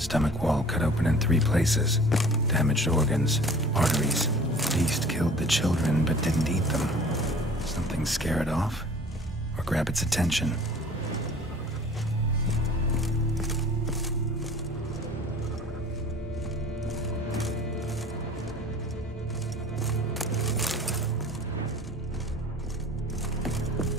Stomach wall cut open in three places. Damaged organs, arteries. Beast killed the children but didn't eat them. Something scare it off? Or grab its attention?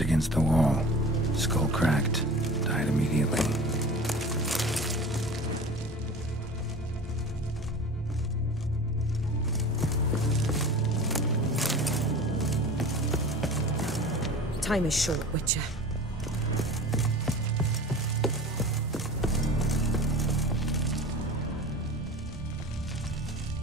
Against the wall. Skull cracked. Died immediately. Time is short, Witcher.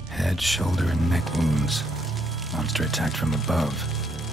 Head, shoulder, and neck wounds. Monster attacked from above.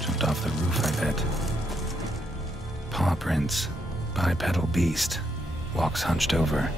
Jumped off the roof, I bet. Prints. Bipedal beast. Walks hunched over.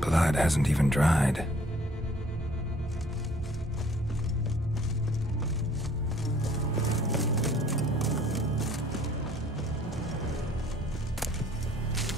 Blood hasn't even dried.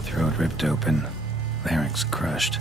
Throat ripped open. Larynx crushed.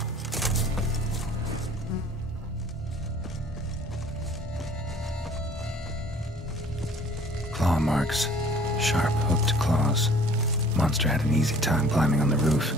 Monster had an easy time climbing on the roof.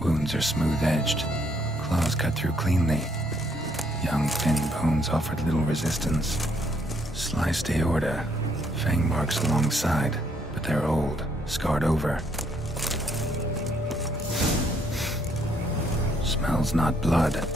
Wounds are smooth-edged. Claws cut through cleanly. Young, thin bones offered little resistance. Sliced aorta. Fang marks alongside, but they're old, scarred over. Not blood.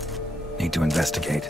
Need to investigate.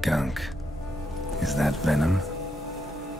Gunk. Is that venom?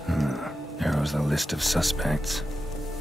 Hmm. Narrows the list of suspects.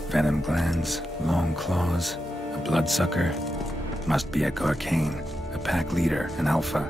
Venom glands, long claws, a bloodsucker. Must be a Garkain, a pack leader, an alpha.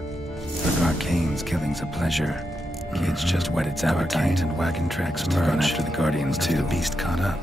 For Garkain's killing's a pleasure. Kids just whet its appetite and wagon tracks merge. Run after the Guardians too. The beast caught up.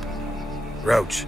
Roach.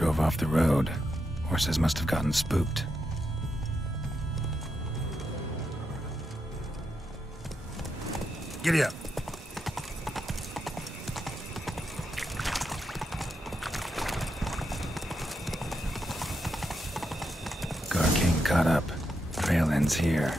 Drove off the road. Horses must have gotten spooked. Giddy up. Garkain caught up. Trail ends here.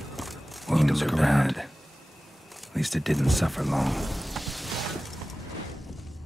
Wounds are bad. At least it didn't suffer long.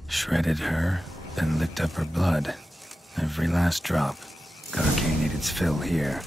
Shredded her, then licked up her blood. Every last drop. Garkain ate its fill here.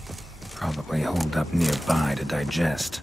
Probably holed up nearby to digest.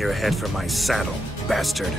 Your head from my saddle, bastard.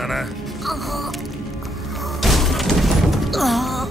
Orianna.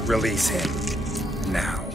Release him. Now.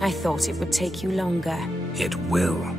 I thought it would take you longer. It will.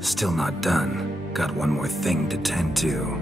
Still not done. Got one more thing to tend to.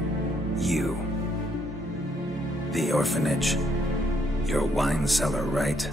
You. The orphanage. Your wine cellar, right?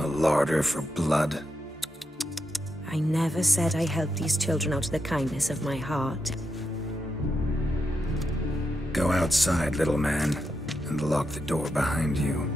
A larder for blood. I never said I helped these children out of the kindness of my heart. Go outside, little man, and lock the door behind you.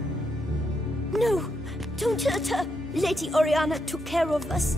No, don't hurt her. Lady Orianna took care of us.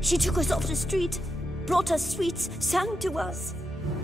She took us off the street, brought us sweets, sang to us.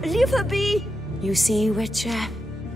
Leave her be. You see, Witcher?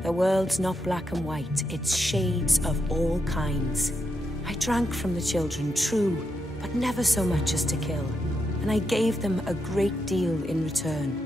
The world's not black and white. It's shades of all kinds. I drank from the children, true, but never so much as to kill. And I gave them a great deal in return.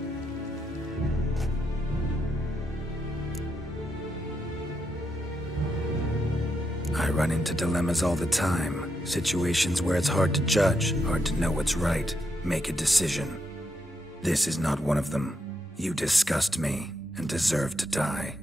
I run into dilemmas all the time. Situations where it's hard to judge, hard to know what's right, make a decision. This is not one of them. You disgust me and deserve to die.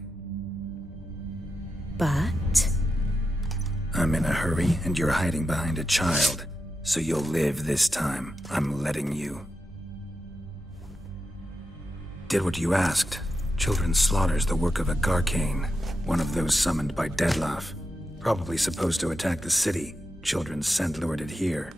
But I'm in a hurry and you're hiding behind a child. So you'll live this time. I'm letting you. Did what you asked. Children's slaughter's the work of a Garkain, one of those summoned by Dettlaff. Probably supposed to attack the city. Children sent lured it here.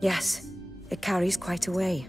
yes, it carries quite a way.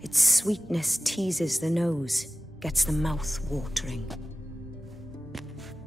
Its sweetness teases the nose, gets the mouth watering.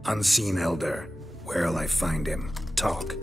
Unseen Elder. Where'll I find him? Talk.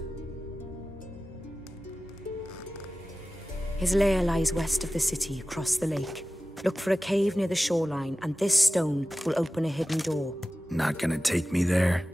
His lair lies west of the city, across the lake. Look for a cave near the shoreline, and this stone will open a hidden door. Not gonna take me there?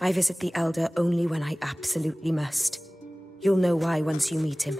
I visit the Elder only when I absolutely must. You'll know why once you meet him.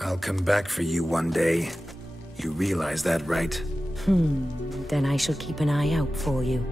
I'll come back for you one day. You realize that, right? Hmm. Then I shall keep an eye out for you.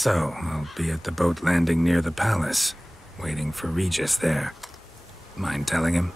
So, I'll be at the boat landing near the palace, waiting for Regis there. Mind telling him?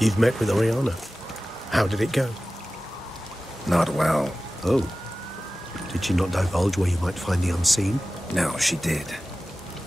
You've met with Orianna. How did it go? Not well. Oh. Did she not divulge where you might find the unseen? No, she did.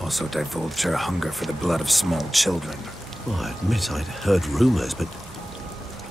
Also divulged her hunger for the blood of small children. Well, I admit I'd heard rumors, but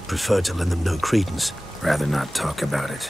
preferred to lend them no credence. Rather not talk about it.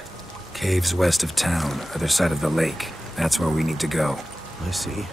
Caves west of town, other side of the lake. That's where we need to go. I see.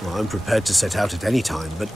Well, I'm prepared to set out at any time, but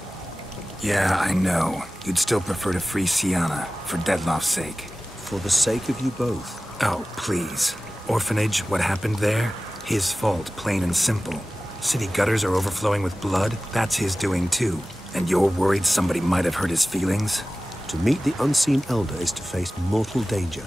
Yeah, I know. You'd still prefer to free Syanna, for Dettlaff's sake. for the sake of you both. Oh, please. Orphanage, what happened there? His fault, plain and simple. City gutters are overflowing with blood. That's his doing too. And you're worried somebody might have hurt his feelings? To meet the unseen elder is to face mortal danger.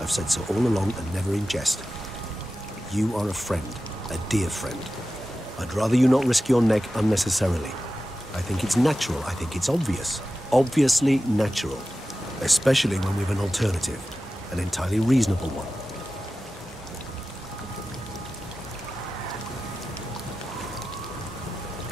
I've said so all along and never in jest. You are a friend, a dear friend. I'd rather you not risk your neck unnecessarily. I think it's natural. I think it's obvious. Obviously natural. Especially when we've an alternative. An entirely reasonable one.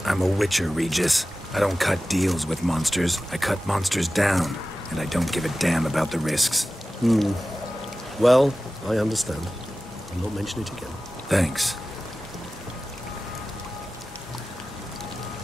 I'm a witcher, Regis. I don't cut deals with monsters. I cut monsters down. And I don't give a damn about the risks. Hmm. Well, I understand. I'll not mention it again. Thanks.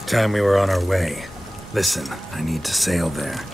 Time we were on our way. Listen, I need to sail there.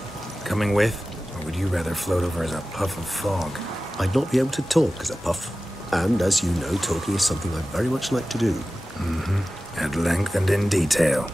Coming with? Or would you rather float over as a puff of fog? I'd not be able to talk as a puff. And as you know, talking is something I very much like to do. Mm-hmm. At length and in detail.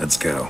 Let's go.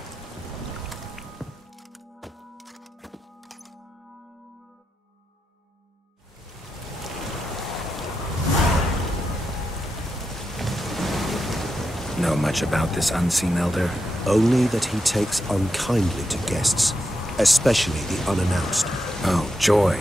Much about this unseen elder? Only that he takes unkindly to guests, especially the unannounced. Oh, Joy.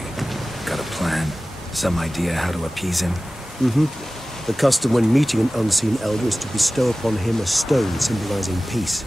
Got a plan? Some idea how to appease him? Mm-hmm. The custom when meeting an unseen elder is to bestow upon him a stone symbolizing peace.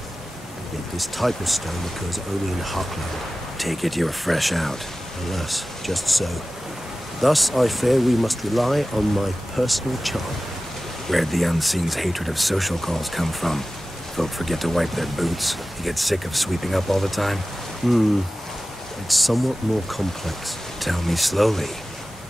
Yet this type of stone occurs only in Harkland. Take it you're fresh out. Alas, just so. Thus, I fear we must rely on my personal charm. Where'd the unseen's hatred of social calls come from? Folk forget to wipe their boots. You get sick of sweeping up all the time? Hmm. It's somewhat more complex. Tell me slowly.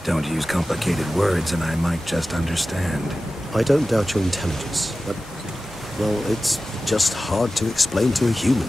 Don't use complicated words and I might just understand. I don't doubt your intelligence, but, well, it's just hard to explain to a human.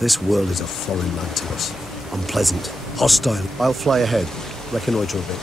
This world is a foreign land to us. Unpleasant, hostile. I'll fly ahead, reconnoiter a bit.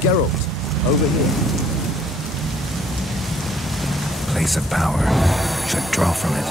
Geralt, over here. Place of power. Should draw from it.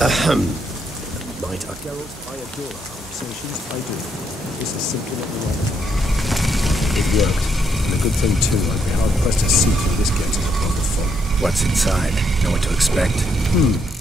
Ahem. Might I, Geralt, I adore our conversations. I do. This is simply not the right time. It worked, and a good thing too. I'd be hard pressed to see through this gate as a proper fog. What's inside? Know what to expect? Vampires?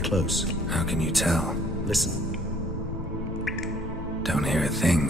Close. How can you tell? Listen. Don't hear a thing.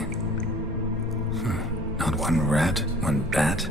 Hmm. Not one rat, one bat.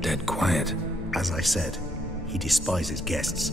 Dead quiet. As I said, he despises guests.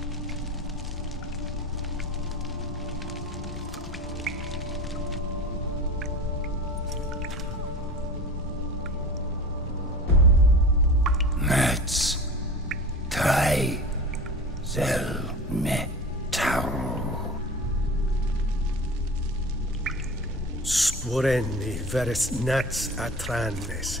Sporenni veres nats atranes.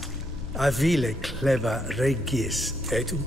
Avile cleva regis etu.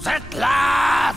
Settlers!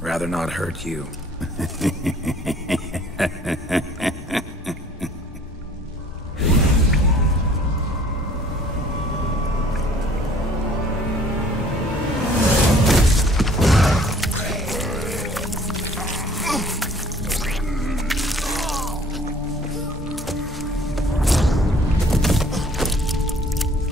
Rather not hurt you.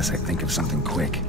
unless I think of something quick.